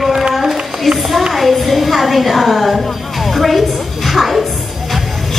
Laura, besides having a great height,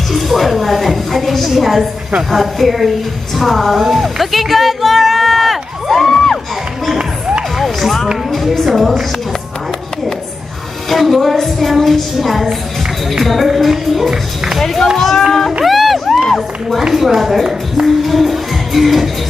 she's 4'11". I think she has a very tall, Looking good, Laura! at least. She's 48 years old. She has five kids. And Laura's family, she has number three. Way to go, Laura! She has one brother.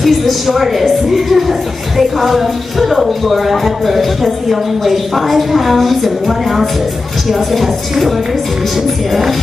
He's the shortest. they call him little Laura birth because he only weighed five pounds and one ounces. She also has two daughters, Alicia and Sarah.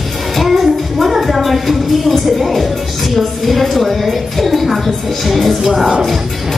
And one of them are competing today. She'll see her daughter in the competition as well.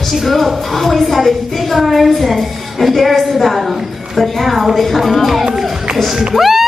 She grew up always having big arms and embarrassed about them. But now they come in handy because she